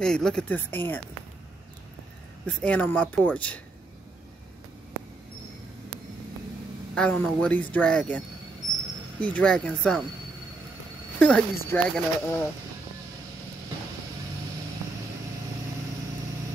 Hey, look at this ant. This ant on my porch. I don't know what he's dragging. He's dragging something. like he's dragging a, a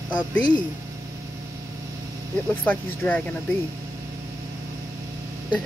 a bee. It looks like he's dragging a bee.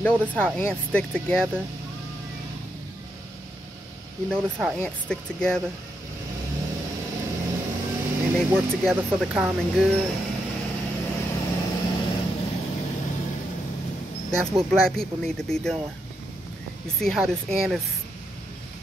Notice how ants stick together. You notice how ants stick together? And they work together for the common good. That's what black people need to be doing. You see how this ant is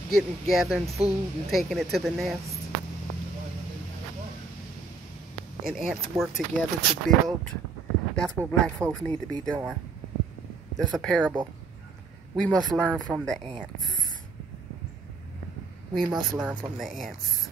getting gathering food and taking it to the nest? And ants work together to build. That's what black folks need to be doing. There's a parable. We must learn from the ants. We must learn from the ants.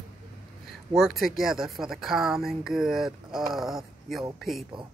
Work together for the common good of your people.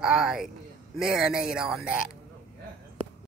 Alright, marinate on that.